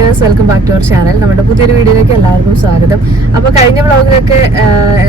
Hello welcome back to our channel നമ്മുടെ പുതിയൊരു വീഡിയോയിലേക്ക് എല്ലാവർക്കും സ്വാഗതം. അപ്പോൾ കഴിഞ്ഞ വ്ളോഗിലൊക്കെ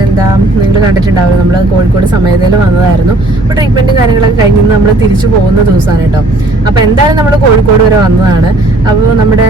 എന്താ നിങ്ങൾ കണ്ടിട്ടുണ്ടാവും നമ്മൾ കോഴിക്കോട് സമയതയിൽ വന്നതായിരുന്നു. അപ്പോൾ ട്രീറ്റ്മെന്റും കാര്യങ്ങളൊക്കെ കഴിഞ്ഞ് നമ്മൾ തിരിച്ചു പോകുന്ന ദിവസമാണ് കേട്ടോ. അപ്പോൾ എന്തായാലും നമ്മൾ കോഴിക്കോട് വരെ വന്നതാണ്. അപ്പോൾ നമ്മുടെ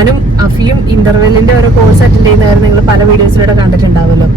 ഞാനും അഫിയും ഇന്റർവെല്ലിന്റെ ഒരു കോഴ്സ് അറ്റൻഡ് ചെയ്യുന്നവർ നിങ്ങൾ പല വീഡിയോസിലൂടെ കണ്ടിട്ടുണ്ടാവുമല്ലോ.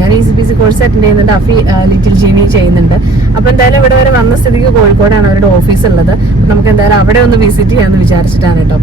ഞാൻ E C P C course attend ചെയ്യുന്നുണ്ട്. അഫി ലിറ്റിൽ ജീനി ചെയ്യുന്നുണ്ട്. അപ്പൊ എന്തായാലും ഇവിടെ വരെ വന്ന സ്ഥിതിക്ക് കോഴിക്കോടാണ് അവരുടെ ഓഫീസ് ഉള്ളത്. നമുക്ക് എന്തായാലും അവിടെ ഒന്ന് വിസിറ്റ് ചെയ്യാമെന്ന് വിചാരിച്ചിട്ടാണ് കേട്ടോ.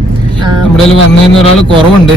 ഒരാൾ കുറവുണ്ട്.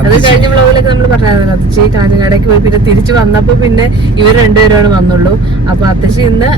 അത് കഴിഞ്ഞ വ്ളോഗിലൊക്കെ നമ്മൾ പറഞ്ഞായിരുന്നു അത്തച്ചി കാഞ്ഞങ്ങാടേക്ക് പോയി പിന്നെ തിരിച്ചു വന്നപ്പോ പിന്നെ ഇവർ രണ്ടുപേരാണ് വന്നുള്ളൂ. അപ്പൊ അത്തച്ചി ഇന്ന്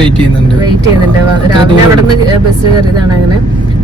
വെയിറ്റ് ചെയ്യുന്നുണ്ട്. വെയിറ്റ് ചെയ്യുന്നുണ്ട്. രാവിലെ അവിടെ നിന്ന് ബസ് കയറിയതാണ് അങ്ങനെ.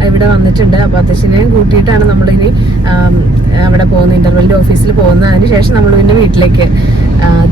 ഇവിടെ വന്നിട്ടുണ്ട്. അപ്പൊ അത്തച്ചിനെയും കൂട്ടിയിട്ടാണ് നമ്മൾ ഇനി അവിടെ പോകുന്ന ഇന്റർവെല്ലിന്റെ ഓഫീസിൽ പോകുന്നത്. അതിന് ശേഷം നമ്മൾ പിന്നെ വീട്ടിലേക്ക്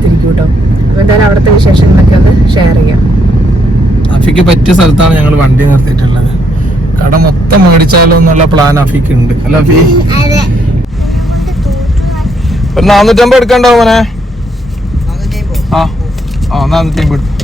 തിരിക്കും കേട്ടോ അപ്പൊ എന്തായാലും അവിടുത്തെ വിശേഷങ്ങളൊക്കെ ഒന്ന് ഷെയർ ചെയ്യാം. അഫിക്ക് പറ്റിയ സ്ഥലത്താണ് ഞങ്ങൾ വണ്ടി നിർത്തിയിട്ടുള്ളത്. കട മൊത്തം മേടിച്ചാലോ എന്നുള്ള പ്ലാൻ അഫിക്ക് ഉണ്ട്. അല്ല അഫി? ഒരു നാനൂറ്റമ്പത് എടുക്കണ്ടാവും മോനെ? ആ ആ നാനൂറ്റമ്പത് എടുത്തു. ആ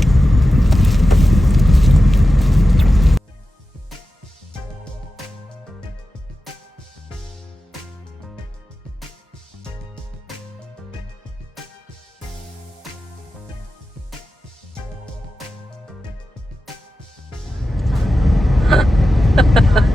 Ha ha ha.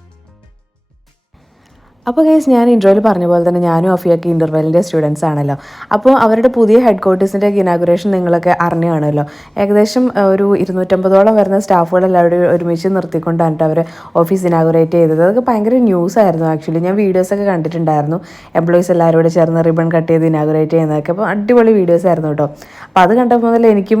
അപ്പോൾ കേസ് ഞാൻ ഇൻട്രോയിൽ പറഞ്ഞ പോലെ തന്നെ ഞാനും അഫിയൊക്കെ ഇന്റർവെല്ലിന്റെ സ്റ്റുഡൻസ് ആണല്ലോ. അപ്പോൾ അവരുടെ പുതിയ ഹെഡ് ക്വാർട്ടേഴ്സിന്റെ ഇനാഗുറേഷൻ നിങ്ങളൊക്കെ അറിഞ്ഞാണല്ലോ. ഏകദേശം ഒരു ഇരുന്നൂറ്റമ്പതോളം വരുന്ന സ്റ്റാഫുകൾ എല്ലാവരും ഒരുമിച്ച് നിർത്തിക്കൊണ്ടാണ് അവർ ഓഫീസ് ഇനാഗുറേറ്റ് ചെയ്തത്. അതൊക്കെ ഭയങ്കര ന്യൂസ് ആയിരുന്നു ആക്ച്വലി ഞാൻ വീഡിയോസൊക്കെ കണ്ടിട്ടുണ്ടായിരുന്നു. എംപ്ലോയീസ് എല്ലാവരും കൂടെ ചേർന്ന് റിബൺ കട്ട് ചെയ്ത് ഇനാഗുറേറ്റ് ചെയ്യുന്നതൊക്കെ. അപ്പോൾ അടിപൊളി വീഡിയോസ് ആയിരുന്നു കേട്ടോ അപ്പോൾ അത് കണ്ടപ്പോൾ മുതൽ എനിക്കും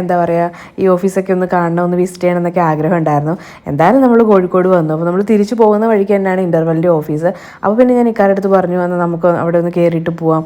എന്താ പറയുക ഈ ഓഫീസൊക്കെ ഒന്ന് കാണണം ഒന്ന് വിസിറ്റ് ചെയ്യണം എന്നൊക്കെ ആഗ്രഹം ഉണ്ടായിരുന്നു. എന്തായാലും നമ്മൾ കോഴിക്കോട് വന്നു. അപ്പോൾ നമ്മൾ തിരിച്ചു പോകുന്ന വഴിക്ക് തന്നെയാണ് ഇന്റർവെല്ലിന്റെ ഓഫീസ് അപ്പോൾ പിന്നെ ഞാൻ ഇക്കാരുടെ അടുത്ത് പറഞ്ഞു വന്ന് നമുക്ക് അവിടെ ഒന്ന് കയറിയിട്ട് പോവാം.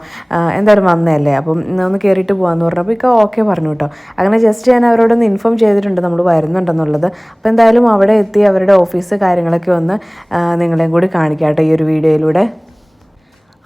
എന്തായാലും വന്നതല്ലേ? അപ്പം ഒന്ന് കയറിയിട്ട് പോകാമെന്ന് പറഞ്ഞപ്പോൾ ഇക്ക ഓക്കെ പറഞ്ഞു കേട്ടോ അങ്ങനെ ജസ്റ്റ് ഞാൻ അവരോടൊന്ന് ഇൻഫോം ചെയ്തിട്ടുണ്ട് നമ്മൾ വരുന്നുണ്ടെന്നുള്ളത്. അപ്പോൾ എന്തായാലും അവിടെ എത്തി അവരുടെ ഓഫീസ് കാര്യങ്ങളൊക്കെ ഒന്ന് നിങ്ങളെയും കൂടി കാണിക്കാം കേട്ടോ ഈ ഒരു വീഡിയോയിലൂടെ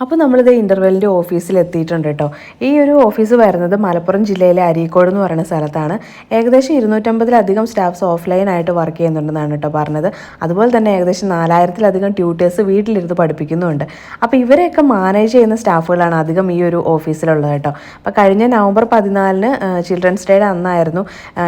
അപ്പോൾ നമ്മളിത് ഇന്റർവെല്ലിന്റെ ഓഫീസിൽ എത്തിയിട്ടുണ്ട് കേട്ടോ ഈ ഒരു ഓഫീസ് വരുന്നത് മലപ്പുറം ജില്ലയിലെ അരീക്കോട് എന്ന് പറയുന്ന സ്ഥലത്താണ്. ഏകദേശം ഇരുന്നൂറ്റമ്പതിലധികം സ്റ്റാഫ്സ് ഓഫ്ലൈൻ ആയിട്ട് വർക്ക് ചെയ്യുന്നുണ്ടെന്നാണ് കേട്ടോ പറഞ്ഞത്. അതുപോലെ തന്നെ ഏകദേശം നാലായിരത്തിലധികം ട്യൂട്ടേഴ്സ് വീട്ടിലിരുന്ന് പഠിപ്പിക്കുന്നുണ്ട്. അപ്പോൾ ഇവരെയൊക്കെ മാനേജ് ചെയ്യുന്ന സ്റ്റാഫുകളാണ് അധികം ഈ ഒരു ഓഫീസിലുള്ളത് കേട്ടോ അപ്പോൾ കഴിഞ്ഞ നവംബർ പതിനാലിന് ചിൽഡ്രൻസ് ഡേയുടെ അന്നായിരുന്നു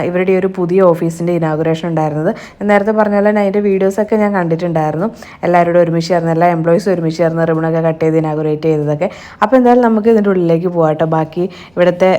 ഇവരുടെ ഒരു പുതിയ ഓഫീസിന്റെ ഇനാഗുറേഷൻ ഉണ്ടായിരുന്നത്. നേരത്തെ പറഞ്ഞ പോലെ അതിന്റെ വീഡിയോസൊക്കെ ഞാൻ കണ്ടിട്ടുണ്ടായിരുന്നു. എല്ലാവരോടും ഒരുമിച്ച് ചേർന്ന് എല്ലാ എംപ്ലോയീസും ഒരുമിച്ച് ചേർന്ന് റിബണൊക്കെ കട്ട് ചെയ്ത് ഇനാഗുറേറ്റ് ചെയ്തതൊക്കെ. അപ്പോൾ എന്തായാലും നമുക്ക് ഇതിന്റെ ഉള്ളിലേക്ക് പോകാം കേട്ടോ ബാക്കി ഇവിടുത്തെ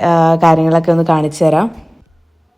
കാര്യങ്ങളൊക്കെ ഒന്ന് കാണിച്ചു തരാം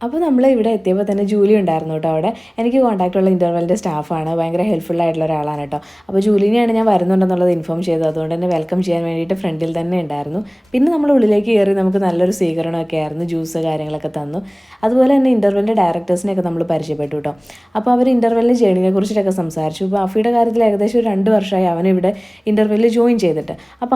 അപ്പോൾ നമ്മൾ ഇവിടെ എത്തിയപ്പോൾ തന്നെ ജൂലി ഉണ്ടായിരുന്നു കേട്ടോ അവിടെ. എനിക്ക് കോൺടാക്റ്റ് ഉള്ള ഇന്റർവെല്ലിന്റെ സ്റ്റാഫാണ് ഭയങ്കര ഹെൽപ്ഫുൾ ആയിട്ടുള്ള ഒരാളാണ് കേട്ടോ. അപ്പോൾ ജൂലിനെയാണ് ഞാൻ വരുന്നുണ്ടെന്നുള്ളത് ഇൻഫോം ചെയ്തത്. അതുകൊണ്ട് തന്നെ വെൽക്കം ചെയ്യാൻ വേണ്ടിയിട്ട് ഫ്രണ്ടിൽ തന്നെ ഉണ്ടായിരുന്നു. പിന്നെ നമ്മൾ ഉള്ളിലേക്ക് കയറി നമുക്ക് നല്ലൊരു സ്വീകരണമൊക്കെ ആയിരുന്നു. ജ്യൂസ് കാര്യങ്ങളൊക്കെ തന്നു. അതുപോലെ തന്നെ ഇന്റർവെലിന്റെ ഡയറക്ടേഴ്സിനെയൊക്കെ നമ്മൾ പരിചയപ്പെട്ടു കേട്ടോ. അപ്പോൾ അവർ ഇന്റർവെല്ലിന്റെ ജേണിനെ കുറിച്ചിട്ടൊക്കെ സംസാരിച്ചു. അപ്പോൾ അഫിയുടെ കാര്യത്തിൽ ഏകദേശം ഒരു രണ്ട് വർഷമായി അവൻ ഇവിടെ ഇന്റർവെല്ലിൽ ജോയിൻ ചെയ്തിട്ട്. അപ്പോൾ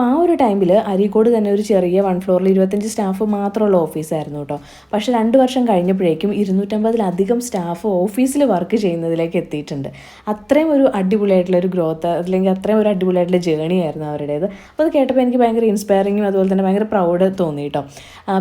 ആ ഒരു ടൈമിൽ അരീക്കോട് തന്നെ ഒരു ചെറിയ വൺ ഫ്ലോറിൽ ഇരുപത്തഞ്ച് സ്റ്റാഫ് മാത്രമുള്ള ഓഫീസായിരുന്നു കേട്ടോ. പക്ഷേ രണ്ട് വർഷം കഴിഞ്ഞപ്പോഴേക്കും ഇരുന്നൂറ്റമ്പതിലധികം സ്റ്റാഫ് ഓഫീസിൽ വർക്ക് ചെയ്യുന്നതിലേക്ക് എത്തിയിട്ടുണ്ട്. അത്രയും ഒരു അടിപൊളിയായിട്ടുള്ള ഒരു ഗ്രോത്ത് അല്ലെങ്കിൽ അത്രയും ഒരു അടിപൊളിയായിട്ടുള്ള ജേണി ആയിരുന്നു അവരുടേത്. അപ്പോൾ അത് കേട്ടപ്പോൾ എനിക്ക് ഭയങ്കര ഇൻസ്പയറിങ്ങും അതുപോലെ തന്നെ ഭയങ്കര പ്രൗഡ് തോന്നി കേട്ടോ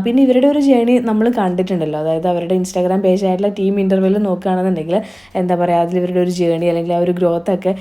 പിന്നെ ഇവരുടെ ഒരു ജേണി നമ്മൾ കണ്ടിട്ടുണ്ടല്ലോ. അതായത് അവരുടെ ഇൻസ്റ്റാഗ്രാം പേജ് ആയിട്ടുള്ള ടീം ഇന്റർവ്യൂവിൽ നോക്കുകയാണെന്നുണ്ടെങ്കിൽ എന്താ പറയുക അതിൽ ഇവരുടെ ഒരു ജേണി അല്ലെങ്കിൽ ആ ഒരു ഗ്രോത്ത് ഒക്കെ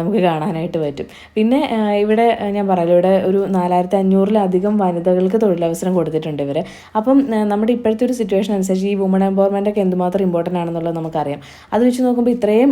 നമുക്ക് കാണാനായിട്ട് പറ്റും. പിന്നെ ഇവിടെ ഞാൻ പറയാലോ ഇവിടെ ഒരു നാലായിരത്തി അഞ്ഞൂറിലധികം വനിതകൾക്ക് തൊഴിലവസരം കൊടുത്തിട്ടുണ്ട് ഇവർ അപ്പം നമ്മുടെ ഇപ്പോഴത്തെ ഒരു സിറ്റുവേഷൻ അനുസരിച്ച് ഈ വുമൺ എംപവർമെന്റ് ഒക്കെ എന്തുമാത്രം ഇമ്പോർട്ടന്റ് ആണെന്നുള്ളത് നമുക്കറിയാം. അത് വെച്ച് നോക്കുമ്പോൾ ഇത്രയും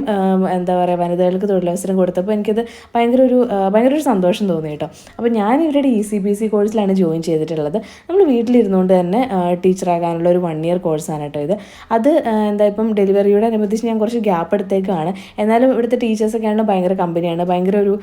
എന്താ പറയുക വനിതകൾക്ക് തൊഴിലവസരം കൊടുത്തപ്പോൾ എനിക്കത് ഭയങ്കര ഒരു ഭയങ്കര ഒരു സന്തോഷം തോന്നി കേട്ടോ. അപ്പോൾ ഞാൻ ഇവരുടെ ഇ സി ബി സി കോഴ്സിലാണ് ജോയിൻ ചെയ്തിട്ടുള്ളത്. നമ്മൾ വീട്ടിലിരുന്നുകൊണ്ട് തന്നെ ടീച്ചറാകാനുള്ള ഒരു വൺ ഇയർ കോഴ്സാണ് കേട്ടോ ഇത്. അത് എന്താ ഇപ്പം ഡെലിവറിയോട് അനുബന്ധിച്ച് ഞാൻ കുറച്ച് ഗ്യാപ്പ് എടുത്തേക്കാണ്. എന്നാലും ഇവിടുത്തെ ടീച്ചേഴ്സൊക്കെ ആണെങ്കിൽ ഭയങ്കര കമ്പനിയാണ് ഭയങ്കര ഒരു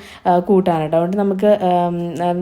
കൂട്ടാണ് കേട്ടോ. അതുകൊണ്ട് നമുക്ക്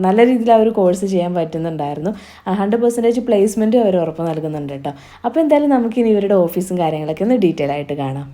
നല്ല രീതിയിൽ ആ ഒരു കോഴ്സ് ചെയ്യാൻ പറ്റുന്നുണ്ടായിരുന്നു. ഹൺഡ്രഡ് പെർസെന്റേജ് പ്ലേസ്മെന്റും അവർ ഉറപ്പ് നൽകുന്നുണ്ട് കേട്ടോ. അപ്പോൾ എന്തായാലും നമുക്കിനി ഇവരുടെ ഓഫീസും കാര്യങ്ങളൊക്കെ ഒന്ന് ഡീറ്റെയിൽ ആയിട്ട് കാണാം.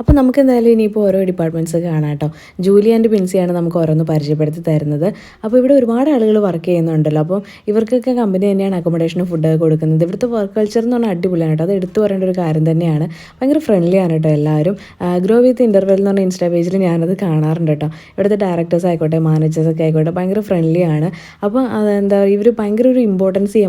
അപ്പോൾ അപ്പോൾ നമുക്ക് എന്തായാലും ഇനിയിപ്പോൾ ഓരോ ഡിപ്പാർട്ട്മെന്റ്സ് കാണാം കേട്ടോ. ജൂലി ആൻഡ് പിൻസിയാണ് നമുക്ക് ഓരോന്ന് പരിചയപ്പെടുത്തി തരുന്നത്. അപ്പോൾ ഇവിടെ ഒരുപാട് ആളുകൾ വർക്ക് ചെയ്യുന്നുണ്ടല്ലോ. അപ്പോൾ ഇവർക്കൊക്കെ കമ്പനി തന്നെയാണ് അക്കോമഡേഷനും ഫുഡൊക്കെ കൊടുക്കുന്നത്. ഇവിടുത്തെ വർക്ക് കൾച്ചർ എന്ന് പറഞ്ഞാൽ അടിപൊളിയാണ് കേട്ടോ. അത് എടുത്തു പറയേണ്ട ഒരു കാര്യം തന്നെയാണ്. ഭയങ്കര ഫ്രണ്ട്ലി ആണ് കേട്ടോ എല്ലാവരും. ഗ്രോ വിത്ത് ഇന്റർവെൽ എന്ന് പറഞ്ഞ ഇൻസ്റ്റാ പേജിൽ ഞാനത് കാണാറുണ്ട് കേട്ടോ. ഇവിടുത്തെ ഡയറക്ടേഴ്സ് ആയിക്കോട്ടെ മാനേജേഴ്സ് ഒക്കെ ആയിക്കോട്ടെ ഭയങ്കര ഫ്രണ്ട്ലി ആണ്. അപ്പോൾ എന്താ പറയുക ഇവർ ഭയങ്കര ഒരു ഇമ്പോർട്ടൻസ് ഈ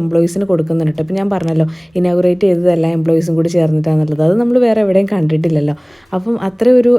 എംപ്ലോയീസിന് കൊടുക്കുന്നുണ്ട് ഇപ്പോൾ ഞാൻ പറഞ്ഞല്ലോ ഇനാഗുറേറ്റ് ചെയ്തത് എല്ലാ എംപ്ലോയീസും കൂടി ചേർന്നിട്ടാണെന്നുള്ളത് അത് നമ്മൾ വേറെ എവിടെയും കണ്ടിട്ടില്ലല്ലോ. അപ്പം അത്ര ഒരു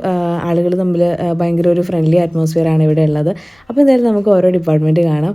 ആളുകൾ തമ്മിൽ ഭയങ്കര ഒരു ഫ്രണ്ട്ലി അറ്റ്മോസ്ഫിയർ ആണ് ഇവിടെ ഉള്ളത്. അപ്പോൾ എന്തായാലും നമുക്ക് ഓരോ ഡിപ്പാർട്ട്മെന്റ് കാണാം.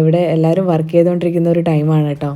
ഇവിടെ എല്ലാവരും വർക്ക് ചെയ്തുകൊണ്ടിരിക്കുന്ന ഒരു ടൈമാണ് കേട്ടോ.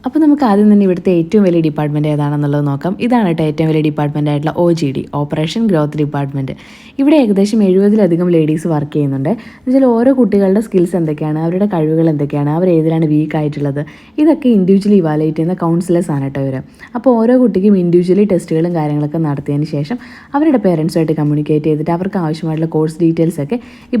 അപ്പോൾ നമുക്ക് ആദ്യം തന്നെ ഇവിടുത്തെ ഏറ്റവും വലിയ ഡിപ്പാർട്ട്മെന്റ് ഏതാണെന്നുള്ളത് നോക്കാം. ഇതാണ് കേട്ടോ ഏറ്റവും വലിയ ഡിപ്പാർട്ട്മെന്റ് ആയിട്ടുള്ള O G D operation growth department ഇവിടെ ഏകദേശം എഴുപതിലധികം ലേഡീസ് വർക്ക് ചെയ്യുന്നുണ്ട്. എന്നുവെച്ചാൽ ഓരോ കുട്ടികളുടെ സ്കിൽസ് എന്തൊക്കെയാണ് അവരുടെ കഴിവുകൾ എന്തൊക്കെയാണ് അവർ ഏതിലാണ് വീക്ക് ആയിട്ടുള്ളത് ഇതൊക്കെ ഇൻഡിവിജ്വലി ഇവാലുവേറ്റ് ചെയ്യുന്ന കൗൺസിലേഴ്സ് ആണ് കേട്ടോ ഇവർ അപ്പോൾ ഓരോ കുട്ടിക്കും ഇൻഡിവിജ്വലി ടെസ്റ്റുകളും കാര്യങ്ങളൊക്കെ നടത്തിയതിന് ശേഷം അവരുടെ പേരൻസുമായിട്ട് കമ്മ്യൂണിക്കേറ്റ് ചെയ്തിട്ട് അവർക്ക് ആവശ്യമായിട്ടുള്ള കോഴ്സ് ഡീറ്റെയിൽസ് ഒക്കെ ഈ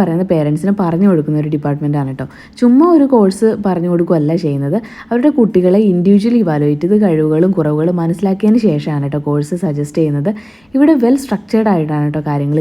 പറയുന്ന പേരൻസിന് പറഞ്ഞു കൊടുക്കുന്ന ഒരു ഡിപ്പാർട്ട്മെന്റ് ആണ് കേട്ടോ ചുമ്മാ ഒരു കോഴ്സ് പറഞ്ഞു കൊടുക്കുകയല്ല ചെയ്യുന്നത്. അവരുടെ കുട്ടികളെ ഇൻഡിവിജ്വലി ഇവാലുവേറ്റ് ചെയ്ത് കഴിവുകളും കുറവുകളും മനസ്സിലാക്കിയതിന് ശേഷമാണ് കേട്ടോ കോഴ്സ് സജസ്റ്റ് ചെയ്യുന്നത്. ഇവിടെ വെൽ സ്ട്രക്ചേർഡ് ആയിട്ടാണ് കേട്ടോ കാര്യങ്ങൾ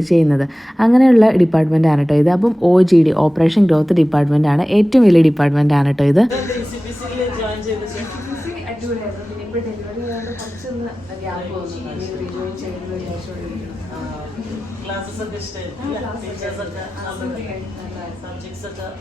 അങ്ങനെയുള്ള ഡിപ്പാർട്ട്മെന്റ് ആണ് കേട്ടോ ഇത്. അപ്പം O G D operation growth department ആണ് ഏറ്റവും വലിയ ഡിപ്പാർട്ട്മെന്റ് ആണ് കേട്ടോ ഇത്.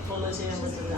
ഫോളോ ചെയ്യാൻ പറ്റുന്നത്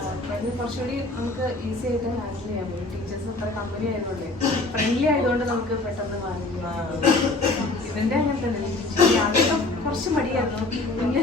നമുക്ക് ഈസി ആയിട്ട് ഹാൻഡിൽ ചെയ്യാൻ പറ്റും ടീച്ചേഴ്സ് ഫ്രണ്ട്ലി ആയതുകൊണ്ട് നമുക്ക് പെട്ടെന്ന് ഇതിന്റെ അങ്ങനെ തന്നെ. ആദ്യം കുറച്ച് മടിയായിരുന്നു. പിന്നെ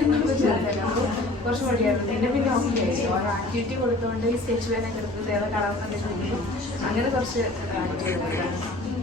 കുറച്ച് മടിയായിരുന്നു. പിന്നെ പിന്നെ ഓക്കെ. ആയി ഓരോ ആക്ടിവിറ്റി കൊടുത്തുകൊണ്ട് ഈ സ്കെച്ച് വേനൊക്കെ എടുത്തത് ഏതാ ചോദിക്കും അങ്ങനെ കുറച്ച് ആക്ടിവിറ്റി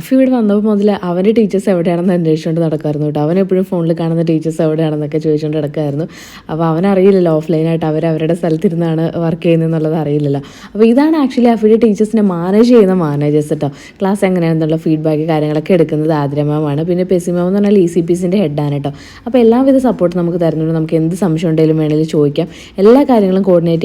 അഫി ഇവിടെ വന്നപ്പോൾ മുതൽ അവന്റെ ടീച്ചേഴ്സ് എവിടെയാണെന്ന് അന്വേഷിച്ചുകൊണ്ട് നടക്കായിരുന്നു കേട്ടോ. അവൻ എപ്പോഴും ഫോണിൽ കാണുന്ന ടീച്ചേഴ്സ് എവിടെയാണെന്നൊക്കെ ചോദിച്ചുകൊണ്ട് നടക്കായിരുന്നു. അപ്പോൾ അവനറിയില്ലല്ലോ ഓഫ്ലൈനായിട്ട് അവർ അവരുടെ സ്ഥലത്തിരുന്നാണ് വർക്ക് ചെയ്യുന്നതെന്നുള്ളത് അറിയില്ലല്ലോ. അപ്പോൾ ഇതാണ് ആക്ച്വലി അഫിയുടെ ടീച്ചേഴ്സിനെ മാനേജ് ചെയ്യുന്ന മാനേജേഴ്സ് കേട്ടോ ക്ലാസ് എങ്ങനെയാണെന്നുള്ള ഫീഡ്ബാക്ക് കാര്യങ്ങളൊക്കെ എടുക്കുന്നത് ആദ്രമാമാണ് പിന്നെ പെസിമാം എന്ന് പറഞ്ഞാൽ ഇ സി പി സിന്റെ ഹെഡാണ് കേട്ടോ അപ്പോൾ എല്ലാവിധ സപ്പോർട്ട് നമുക്ക് തരുന്നുണ്ട്. നമുക്ക് എന്ത് സംശയം ഉണ്ടെങ്കിലും വേണമെങ്കിൽ ചോദിക്കാം. എല്ലാ കാര്യങ്ങളും കോർഡിനേറ്റ്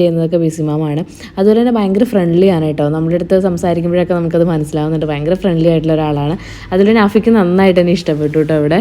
ചെയ്യുന്നതൊക്കെ ബിസിമാമാണ് അതുപോലെ തന്നെ ഭയങ്കര ഫ്രണ്ട്ലി ആണ് കേട്ടോ നമ്മുടെ അടുത്ത് സംസാരിക്കുമ്പോഴൊക്കെ നമുക്കത് മനസ്സിലാവുന്നുണ്ട്. ഭയങ്കര ഫ്രണ്ട്ലി ആയിട്ടുള്ള ഒരാളാണ്. അതിൽ നാഫിക്ക് നന്നായിട്ട് തന്നെ ഇഷ്ടപ്പെട്ടു കേട്ടോ അവിടെ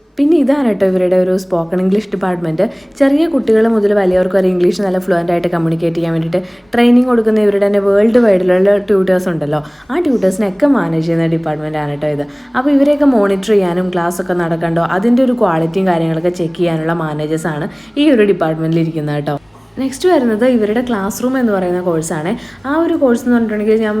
പിന്നെ ഇതാണ് കേട്ടോ ഇവരുടെ ഒരു സ്പോക്കൺ ഇംഗ്ലീഷ് ഡിപ്പാർട്ട്മെന്റ് ചെറിയ കുട്ടികൾ മുതൽ വലിയവർക്ക് വരെ ഇംഗ്ലീഷ് നല്ല ഫ്ലുവന്റ് ആയിട്ട് കമ്മ്യൂണിക്കേറ്റ് ചെയ്യാൻ വേണ്ടിയിട്ട് ട്രെയിനിങ് കൊടുക്കുന്ന ഇവരുടെ തന്നെ വേൾഡ് വൈഡിലുള്ള ട്യൂട്ടേഴ്സ് ഉണ്ടല്ലോ. ആ ട്യൂട്ടേഴ്സിനെയൊക്കെ മാനേജ് ചെയ്യുന്ന ഡിപ്പാർട്ട്മെന്റ് ആണ് കേട്ടോ ഇത്. അപ്പോൾ ഇവരെയൊക്കെ മോണിറ്റർ ചെയ്യാനും ക്ലാസ് ഒക്കെ നടക്കണ്ടോ? അതിന്റെ ഒരു ക്വാളിറ്റിയും കാര്യങ്ങളൊക്കെ ചെക്ക് ചെയ്യാനുള്ള മാനേജേഴ്സാണ് ഈ ഒരു ഡിപ്പാർട്ട്മെന്റിൽ ഇരിക്കുന്നത് കേട്ടോ നെക്സ്റ്റ് വരുന്നത് ഇവരുടെ ക്ലാസ് റൂം എന്ന് പറയുന്ന കോഴ്സാണ് ആ ഒരു കോഴ്സ് എന്ന് പറഞ്ഞിട്ടുണ്ടെങ്കിൽ ഞാൻ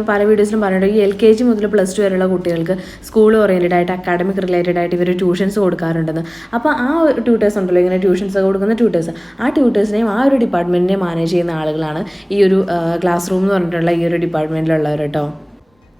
പല വീഡിയോസിലും പറഞ്ഞിട്ടുണ്ട് എൽ കെ ജി മുതൽ പ്ലസ് ടു വരെയുള്ള കുട്ടികൾക്ക് സ്കൂൾ ഓറിയന്റഡ് ആയിട്ട് അക്കാഡമിക് റിലേറ്റഡ് ആയിട്ട് ഇവർ ട്യൂഷൻസ് കൊടുക്കാറുണ്ടെന്ന്. അപ്പോൾ ആ ട്യൂട്ടേഴ്സ് ഉണ്ടല്ലോ ഇങ്ങനെ ട്യൂഷൻസ് കൊടുക്കുന്ന ട്യൂട്ടേഴ്സ് ആ ട്യൂട്ടേഴ്സിനെയും ആ ഒരു ഡിപ്പാർട്ട്മെന്റിനെ മാനേജ് ചെയ്യുന്ന ആളുകളാണ് ഈ ഒരു ക്ലാസ് റൂം എന്ന് പറഞ്ഞിട്ടുള്ള ഈ ഒരു ഡിപ്പാർട്ട്മെന്റിലുള്ളവർ കേട്ടോ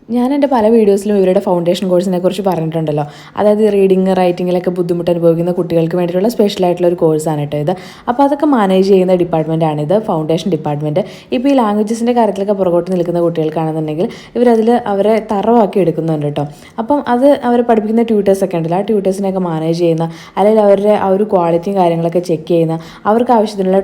ഞാൻ എന്റെ പല വീഡിയോസിലും ഇവരുടെ ഫൗണ്ടേഷൻ കോഴ്സിനെ കുറിച്ച് പറഞ്ഞിട്ടുണ്ടല്ലോ. അതായത് റീഡിങ് റൈറ്റിങ്ങിലൊക്കെ ബുദ്ധിമുട്ട് അനുഭവിക്കുന്ന കുട്ടികൾക്ക് വേണ്ടിയിട്ടുള്ള സ്പെഷ്യൽ ആയിട്ടുള്ള ഒരു കോഴ്സാണ് കേട്ടോ ഇത്. അപ്പോൾ അതൊക്കെ മാനേജ് ചെയ്യുന്ന ഡിപ്പാർട്ട്മെന്റ് ഇത് ഫൗണ്ടേഷൻ ഡിപ്പാർട്ട്മെന്റ് ഇപ്പോൾ ഈ ലാംഗ്വേജസിന്റെ കാര്യത്തിലൊക്കെ പുറകോട്ട് നിൽക്കുന്ന കുട്ടികൾക്കാണെന്നുണ്ടെങ്കിൽ ഇവരതിൽ അവരെ തറവാക്കി എടുക്കുന്നുണ്ട് കേട്ടോ. അപ്പം അത് അവരെ പഠിപ്പിക്കുന്ന ട്യൂട്ടേഴ്സൊക്കെ ഉണ്ടല്ലോ. ആ ട്യൂട്ടേഴ്സിനെയൊക്കെ മാനേജ് ചെയ്യുന്ന അല്ലെങ്കിൽ അവരുടെ ആ ഒരു ക്വാളിറ്റിയും കാര്യങ്ങളൊക്കെ ചെക്ക് ചെയ്യുന്ന അവർക്ക് ആവശ്യത്തിനുള്ള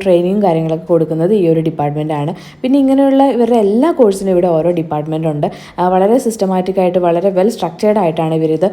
ട്രെയിനിങ്ങും കാര്യങ്ങളൊക്കെ കൊടുക്കുന്നത് ഈ ഒരു ഡിപ്പാർട്ട്മെന്റാണ് പിന്നെ ഇങ്ങനെയുള്ള ഇവരുടെ എല്ലാ കോഴ്സിനും ഇവിടെ ഓരോ ഡിപ്പാർട്ട്മെന്റുണ്ട് വളരെ വളരെ സിസ്റ്റമാറ്റിക് ആയിട്ട് വളരെ വെൽ സ്ട്രക്ചേർഡ് ആയിട്ടാണ് ഇവരിത്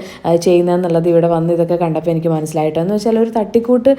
ചെയ്യുന്നതെന്നുള്ളത് ഇവിടെ വന്ന് ഇതൊക്കെ കണ്ടപ്പോൾ എനിക്ക് മനസ്സിലായിട്ട്. എന്ന് വെച്ചാൽ ഒരു തട്ടിക്കൂട്ട്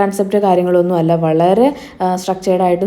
കൺസെപ്റ്റ് കാര്യങ്ങളൊന്നും അല്ല. വളരെ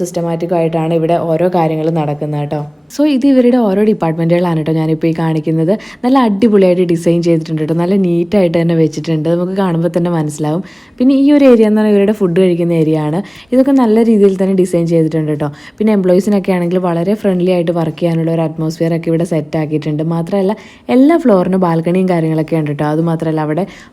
സിസ്റ്റമാറ്റിക്കും ആയിട്ടാണ് ഇവിടെ ഓരോ കാര്യങ്ങളും നടക്കുന്നത് കേട്ടോ. സോ ഇത് ഇവരുടെ ഓരോ ഡിപ്പാർട്ട്മെന്റുകളാണ് കേട്ടോ ഞാനിപ്പോൾ ഈ കാണിക്കുന്നത്. നല്ല അടിപൊളിയായിട്ട് ഡിസൈൻ ചെയ്തിട്ടുണ്ട് കേട്ടോ. നല്ല നീറ്റായിട്ട് തന്നെ വെച്ചിട്ടുണ്ട്. നമുക്ക് കാണുമ്പോൾ തന്നെ മനസ്സിലാവും. പിന്നെ ഈ ഒരു ഏരിയ എന്ന് പറഞ്ഞാൽ ഇവരുടെ ഫുഡ് കഴിക്കുന്ന ഏരിയ ആണ്. ഇതൊക്കെ നല്ല രീതിയിൽ തന്നെ ഡിസൈൻ ചെയ്തിട്ടുണ്ട് കേട്ടോ. പിന്നെ എംപ്ലോയീസിനൊക്കെ ആണെങ്കിൽ വളരെ ഫ്രണ്ട്ലി ആയിട്ട് വർക്ക് ചെയ്യാനുള്ള ഒരു അറ്റ്മോസ്ഫിയർ ഒക്കെ ഇവിടെ സെറ്റ് ആക്കിയിട്ടുണ്ട്. മാത്രമല്ല എല്ലാ ഫ്ലോറിനും ബാൽക്കണിയും കാര്യങ്ങളൊക്കെ ഉണ്ട് കേട്ടോ അതുമാത്രമല്ല അവിടെ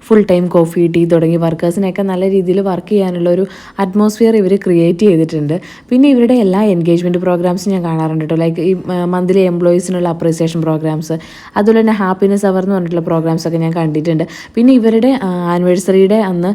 ഫുൾ ടൈം കോഫി ടീ തുടങ്ങി വർക്കേഴ്സിനെയൊക്കെ നല്ല രീതിയിൽ വർക്ക് ചെയ്യാനുള്ള ഒരു അറ്റ്മോസ്ഫിയർ ഇവർ ക്രിയേറ്റ് ചെയ്തിട്ടുണ്ട്. പിന്നെ ഇവരുടെ എല്ലാ എൻഗേജ്മെന്റ് പ്രോഗ്രാംസും ഞാൻ കാണാറുണ്ട് കേട്ടോ ലൈക്ക് ഈ മന്ത്ലി എംപ്ലോയീസിനുള്ള അപ്രീസിയേഷൻ പ്രോഗ്രാംസ് അതുപോലെ തന്നെ ഹാപ്പിനെസ് അവർ എന്ന് പറഞ്ഞിട്ടുള്ള പ്രോഗ്രാംസ് ഒക്കെ ഞാൻ കണ്ടിട്ടുണ്ട്. പിന്നെ ഇവരുടെ ആനിവേഴ്സറിയുടെ അന്ന്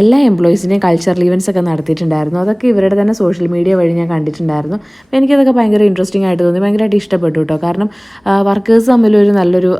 എല്ലാ എംപ്ലോയീസിന്റെയും കൾച്ചറൽ ഈവൻസ് ഒക്കെ നടത്തിയിട്ടുണ്ടായിരുന്നു. അതൊക്കെ ഇവരുടെ തന്നെ സോഷ്യൽ മീഡിയ വഴി ഞാൻ കണ്ടിട്ടുണ്ടായിരുന്നു. എനിക്കതൊക്കെ ഭയങ്കര ഇൻട്രസ്റ്റിംഗ് ആയിട്ട് തോന്നി. ഭയങ്കരമായിട്ട് ഇഷ്ടപ്പെട്ടു കേട്ടോ കാരണം വർക്കേഴ്സ് തമ്മിലൊരു നല്ലൊരു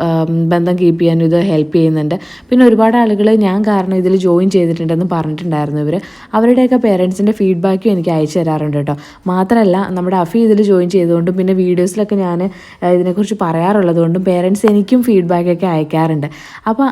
ബന്ധം കീപ്പ് ചെയ്യാനും ഇത് ഹെൽപ്പ് ചെയ്യുന്നുണ്ട്. പിന്നെ ഒരുപാട് ആളുകൾ ഞാൻ കാരണം ഇതിൽ ജോയിൻ ചെയ്തിട്ടുണ്ടെന്ന് പറഞ്ഞിട്ടുണ്ടായിരുന്നു ഇവർ അവരുടെയൊക്കെ പേരൻസിന്റെ ഫീഡ്ബാക്കും എനിക്ക് അയച്ചു തരാറുണ്ട് കേട്ടോ. മാത്രമല്ല നമ്മുടെ അഫി ഇതിൽ ജോയിൻ ചെയ്തുകൊണ്ടും പിന്നെ വീഡിയോസ് വീഡിയോസിലൊക്കെ ഞാൻ ഇതിനെക്കുറിച്ച് പറയാറുള്ളത് കൊണ്ടും പേരൻസ് എനിക്കും ഫീഡ്ബാക്കൊക്കെ അയക്കാറുണ്ട്. അപ്പോൾ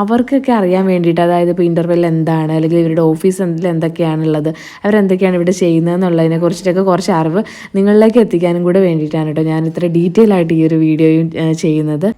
അവർക്കൊക്കെ അറിയാൻ വേണ്ടിയിട്ട് അതായത് ഇപ്പോൾ ഇന്റർവെൽ എന്താണ് അല്ലെങ്കിൽ ഇവരുടെ ഓഫീസ് എന്തിൽ എന്തൊക്കെയാണുള്ളത് അവരെന്തൊക്കെയാണ് ഇവിടെ ചെയ്യുന്നതെന്നുള്ളതിനെ കുറിച്ചിട്ടൊക്കെ കുറച്ച് അറിവ് നിങ്ങളിലേക്ക് എത്തിക്കാനും കൂടെ വേണ്ടിയിട്ടാണ് കേട്ടോ ഞാൻ ഇത്ര ഡീറ്റെയിൽ ആയിട്ട് ഈ ഒരു വീഡിയോയും ചെയ്യുന്നത്.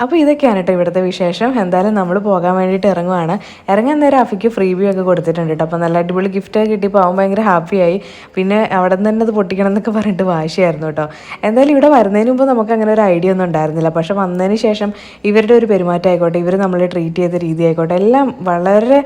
അപ്പോൾ ഇതൊക്കെയാണ് കേട്ടോ ഇവിടുത്തെ വിശേഷം. എന്തായാലും നമ്മൾ പോകാൻ വേണ്ടിയിട്ട് ഇറങ്ങുവാണ്. ഇറങ്ങാൻ നേരം അഫിക്ക് ഫ്രീ വ്യൂ ഒക്കെ കൊടുത്തിട്ടുണ്ട് കേട്ടോ അപ്പോൾ നല്ല അടിപൊളി ഗിഫ്റ്റ് ഒക്കെ കിട്ടിയപ്പോൾ അവൻ ഭയങ്കര ഹാപ്പിയായി പിന്നെ അവിടെ നിന്ന് തന്നെ അത് പൊട്ടിക്കണം എന്നൊക്കെ പറഞ്ഞിട്ട് വാശിയായിരുന്നു കേട്ടോ എന്തായാലും ഇവിടെ വരുന്നതിന് മുമ്പ് നമുക്ക് അങ്ങനെ ഒരു ഐഡിയ ഒന്നും ഉണ്ടായിരുന്നില്ല. പക്ഷെ വന്നതിന് ശേഷം ഇവരുടെ ഒരു പെരുമാറ്റം ആയിക്കോട്ടെ ഇവർ നമ്മളെ ട്രീറ്റ് ചെയ്ത രീതി ആയിക്കോട്ടെ എല്ലാം വളരെ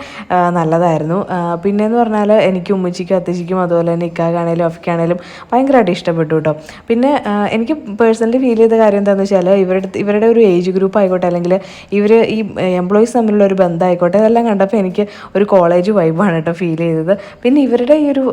നല്ലതായിരുന്നു. പിന്നെ പിന്നെയെന്ന് പറഞ്ഞാൽ എനിക്ക് ഉമ്മച്ചിക്കും അത്തച്ചിക്കും അതുപോലെ തന്നെ ഇക്കാക്കാണേലും അഫിക്കാണേലും ഭയങ്കരമായിട്ട് ഇഷ്ടപ്പെട്ടു കേട്ടോ പിന്നെ എനിക്ക് പേഴ്സണലി ഫീൽ ചെയ്ത കാര്യം എന്താണെന്ന് വെച്ചാൽ ഇവരുടെ ഇവരുടെ ഒരു ഏജ് ഗ്രൂപ്പ് ആയിക്കോട്ടെ അല്ലെങ്കിൽ ഇവർ ഈ എംപ്ലോയീസ് തമ്മിലുള്ള ഒരു ബന്ധമായിക്കോട്ടെ ഇതെല്ലാം കണ്ടപ്പോൾ എനിക്ക് ഒരു കോളേജ് വൈബാണ് കേട്ടോ ഫീൽ ചെയ്തത്. പിന്നെ ഇവരുടെ ഈ ഒരു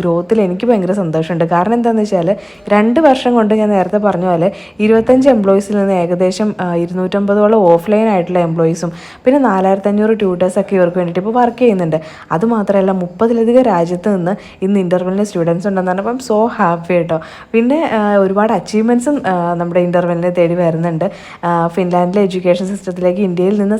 ഗ്രോത്തിൽ എനിക്ക് ഭയങ്കര സന്തോഷമുണ്ട്. കാരണം എന്താണെന്ന് വെച്ചാൽ രണ്ട് വർഷം കൊണ്ട് ഞാൻ നേരത്തെ പറഞ്ഞ പോലെ ഇരുപത്തഞ്ച് എംപ്ലോയീസിൽ നിന്ന് ഏകദേശം ഇരുന്നൂറ്റമ്പതോളം ഓഫ്ലൈൻ ആയിട്ടുള്ള എംപ്ലോയീസും പിന്നെ നാലായിരത്തഞ്ഞൂറ് ട്യൂട്ടേഴ്സൊക്കെ ഇവർക്ക് വേണ്ടിയിട്ട് ഇപ്പോൾ വർക്ക് ചെയ്യുന്നുണ്ട്. അതുമാത്രമല്ല മുപ്പതിലധികം രാജ്യത്ത് നിന്ന് ഇന്ന് ഇന്റർവെല്ലിന് സ്റ്റുഡൻസ് ഉണ്ടെന്ന് പറഞ്ഞപ്പം സോ ഹാപ്പി കേട്ടോ പിന്നെ ഒരുപാട് അച്ചീവ്മെന്റ്സും നമ്മുടെ ഇന്റർവെല്ലിനെ തേടി വരുന്നുണ്ട്. ആ, ഫിൻലാൻഡിലെ എഡ്യൂക്കേഷൻ സിസ്റ്റത്തിലേക്ക് ഇന്ത്യയിൽ നിന്ന്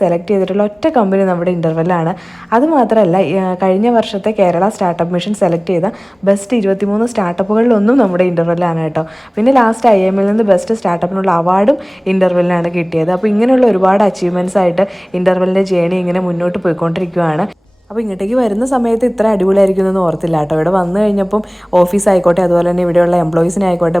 സെലക്ട് ചെയ്തിട്ടുള്ള ഒറ്റ കമ്പനി നമ്മുടെ ഇന്റർവെല്ലാണ് അതുമാത്രമല്ല കഴിഞ്ഞ വർഷത്തെ കേരള സ്റ്റാർട്ടപ്പ് മിഷൻ സെലക്ട് ചെയ്ത ബെസ്റ്റ് ഇരുപത്തിമൂന്ന് സ്റ്റാർട്ടപ്പുകളിലൊന്നും നമ്മുടെ ഇന്റർവെല്ലാണ് കേട്ടോ. പിന്നെ ലാസ്റ്റ് ഐ എമ്മിൽ നിന്ന് ബെസ്റ്റ് സ്റ്റാർട്ടപ്പിനുള്ള അവാർഡും ഇന്റർവെല്ലിനാണ് കിട്ടിയത്. അപ്പോൾ ഇങ്ങനെയുള്ള ഒരുപാട് അച്ചീവ്മെന്റ്സ് ആയിട്ട് ഇന്റർവെല്ലിന്റെ ജേണി ഇങ്ങനെ മുന്നോട്ട് പോയിക്കൊണ്ടിരിക്കുകയാണ് അപ്പോൾ ഇങ്ങോട്ടേക്ക് വരുന്ന സമയത്ത് ഇത്ര അടിപൊളിയായിരിക്കും എന്ന് ഓർത്തില്ല കേട്ടോ. ഇവിടെ വന്നു കഴിഞ്ഞപ്പം ഓഫീസ് ആയിക്കോട്ടെ അതുപോലെ തന്നെ ഇവിടെയുള്ള എംപ്ലോയീസിനെ ആയിക്കോട്ടെ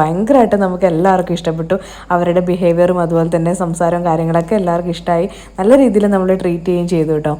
ഭയങ്കരമായിട്ട് നമുക്ക് എല്ലാവർക്കും ഇഷ്ടപ്പെട്ടു. അവരുടെ ബിഹേവിയറും അതുപോലെ തന്നെ സംസാരവും കാര്യങ്ങളൊക്കെ എല്ലാവർക്കും ഇഷ്ടമായി നല്ല രീതിയിൽ നമ്മൾ ട്രീറ്റ് ചെയ്യുകയും ചെയ്തു കേട്ടോ.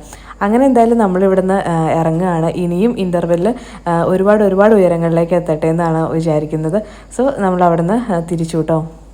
അങ്ങനെ എന്തായാലും നമ്മളിവിടുന്ന് ഇറങ്ങുകയാണ്. ഇനിയും ഇന്റർവെല്ലിൽ ഒരുപാട് ഒരുപാട് ഉയരങ്ങളിലേക്ക് എത്തട്ടെ എന്നാണ് വിചാരിക്കുന്നത്. സോ ആ, തിരിച്ചു കേട്ടോ.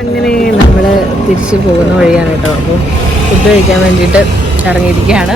അങ്ങനെ നമ്മൾ തിരിച്ചു പോകുന്ന വഴിയാണ് കേട്ടോ. അപ്പോൾ ഫുഡ് കഴിക്കാൻ വേണ്ടിയിട്ട് ഇറങ്ങിയിരിക്കുകയാണ്.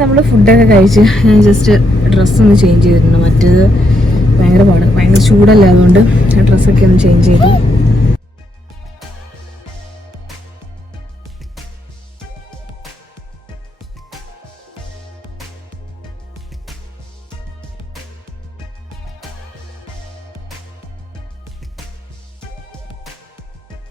നമ്മൾ ഫുഡൊക്കെ കഴിച്ച് ഞാൻ ജസ്റ്റ് ഡ്രസ്സൊന്ന് ചേഞ്ച് ചെയ്തിട്ടുണ്ട്. മറ്റേത് ഭയങ്കര പാട്. ഭയങ്കര ചൂടല്ലേ അതുകൊണ്ട് ഡ്രസ്സൊക്കെ ഒന്ന് ചേഞ്ച് ചെയ്തു.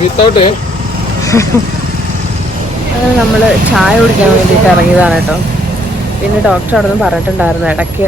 വിത്തൗട്ട് അങ്ങനെ നമ്മൾ ചായ കുടിക്കാൻ വേണ്ടിയിട്ട് ഇറങ്ങിയതാണ് കേട്ടോ. പിന്നെ ഡോക്ടർ അവിടെ നിന്ന് പറഞ്ഞിട്ടുണ്ടായിരുന്നു ഇടയ്ക്ക്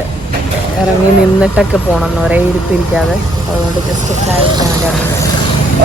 ഇറങ്ങി നിന്നിട്ടൊക്കെ പോകണം എന്ന് ഒരേ ഇരിപ്പിരിക്കാതെ. അതുകൊണ്ട് ജസ്റ്റ് ചായ കുടിക്കാൻ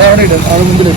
വേണ്ടി ഇറങ്ങി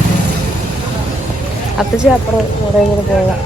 അത്തച്ചി അപ്പുറം കുറേ കൂടെ പോകാം.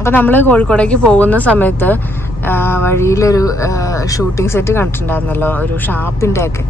അപ്പോൾ നമ്മൾ കോഴിക്കോടേക്ക് പോകുന്ന സമയത്ത് വഴിയിലൊരു ഷൂട്ടിംഗ് സെറ്റ് കണ്ടിട്ടുണ്ടായിരുന്നല്ലോ ഒരു ഷാപ്പിന്റെ ഒക്കെ.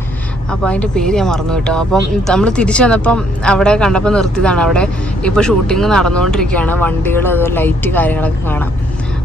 അപ്പോൾ അതിന്റെ പേര് ഞാൻ മറന്നു കേട്ടോ. അപ്പം നമ്മൾ തിരിച്ചു വന്നപ്പം അവിടെ കണ്ടപ്പോൾ നിർത്തിയതാണ്. അവിടെ ഇപ്പോൾ ഷൂട്ടിംഗ് നടന്നുകൊണ്ടിരിക്കുകയാണ്. വണ്ടികൾ അത് ലൈറ്റ് കാര്യങ്ങളൊക്കെ കാണാം.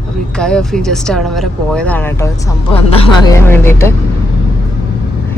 അപ്പോൾ ഇക്കായ ഒഫീം ജസ്റ്റ് അവിടെ വരെ പോയതാണ് കേട്ടോ. സംഭവം എന്താണെന്ന് അറിയാൻ വേണ്ടിയിട്ട്.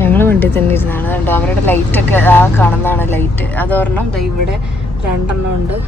ഞങ്ങൾ വണ്ടി തന്നെ ഇരുന്നാണ്. അവരുടെ ലൈറ്റൊക്കെ ആ കാണുന്നതാണ് ലൈറ്റ്. അത് ഒരെണ്ണം ഇവിടെ രണ്ടെണ്ണം ഉണ്ട്.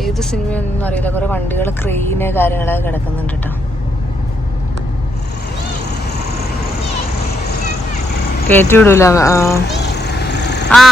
ഏത് സിനിമയൊന്നും അറിയില്ല. കുറെ വണ്ടികൾ ക്രെയിന് കാര്യങ്ങളൊക്കെ കിടക്കുന്നുണ്ട് കേട്ടോ കയറ്റി വിടൂല ആ. ആ.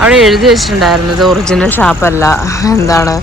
അവിടെ എഴുതി വെച്ചിട്ടുണ്ടായിരുന്നു. ഇത് ഒറിജിനൽ ഷാപ്പല്ല എന്താണ്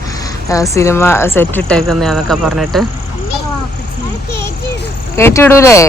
സിനിമ സെറ്റ് ഇട്ടേക്കുന്നതാന്നൊക്കെ പറഞ്ഞിട്ട്. കയറ്റി വിടൂലേ.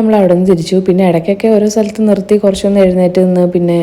നമ്മൾ അവിടെ നിന്ന് തിരിച്ചു. പിന്നെ ഇടയ്ക്കൊക്കെ ഓരോ സ്ഥലത്ത് നിർത്തി കുറച്ചൊന്ന് എഴുന്നേറ്റ് നിന്ന് പിന്നെ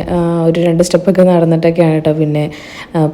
ഒരു രണ്ട് സ്റ്റെപ്പൊക്കെ നടന്നിട്ടൊക്കെയാണ് കേട്ടോ പിന്നെ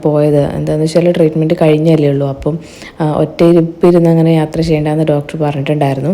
പോയത്. എന്താണെന്ന് വെച്ചാൽ ട്രീറ്റ്മെന്റ് കഴിഞ്ഞല്ലേ ഉള്ളൂ. അപ്പം ആ, ഒറ്റ ഇരിപ്പിരുന്ന് അങ്ങനെ യാത്ര ചെയ്യേണ്ടെന്ന് ഡോക്ടർ പറഞ്ഞിട്ടുണ്ടായിരുന്നു.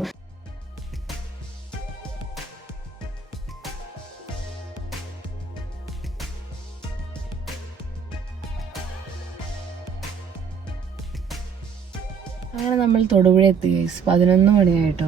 അങ്ങനെ നമ്മൾ തൊടുപുഴ എത്തി ഗൈസ് പതിനൊന്ന് മണിയായിട്ടോ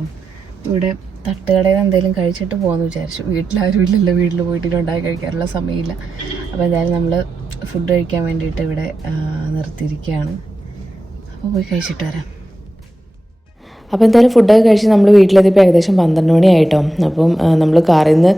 ഇവിടെ തട്ടുകടയിൽ നിന്ന് എന്തെങ്കിലും കഴിച്ചിട്ട് പോകാമെന്ന് വിചാരിച്ചു. വീട്ടിലാരും ഇല്ലല്ലോ. വീട്ടിൽ പോയിട്ട് ഉണ്ടാക്കി കഴിക്കാനുള്ള സമയമില്ല. അപ്പോൾ എന്തായാലും നമ്മൾ ഫുഡ് കഴിക്കാൻ വേണ്ടിയിട്ട് ഇവിടെ നിർത്തിയിരിക്കുകയാണ്. അപ്പോൾ പോയി കഴിച്ചിട്ട് വരാം. അപ്പോൾ എന്തായാലും ഫുഡൊക്കെ കഴിച്ച് നമ്മൾ വീട്ടിലെത്തിയപ്പോൾ ഏകദേശം പന്ത്രണ്ട് മണിയായിട്ടോ അപ്പം നമ്മൾ കാറിൽ നിന്ന്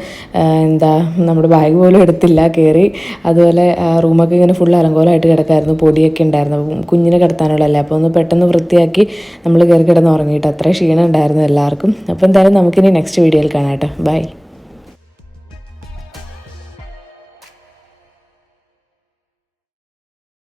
എന്താ നമ്മുടെ ബാഗ് പോലും എടുത്തില്ല കയറി അതുപോലെ റൂമൊക്കെ ഇങ്ങനെ ഫുൾ അലങ്കോലമായിട്ട് കിടക്കായിരുന്നു. പൊടിയൊക്കെ ഉണ്ടായിരുന്നു. അപ്പം കുഞ്ഞിനെ കിടത്താനുള്ളതല്ലേ. അപ്പോൾ ഒന്ന് പെട്ടെന്ന് വൃത്തിയാക്കി നമ്മൾ കയറി കിടന്ന് ഉറങ്ങിയിട്ട് അത്ര ക്ഷീണം ഉണ്ടായിരുന്നു എല്ലാവർക്കും. അപ്പോൾ എന്തായാലും നമുക്കിനി നെക്സ്റ്റ് വീഡിയോയിൽ കാണാം കേട്ടോ. ബൈ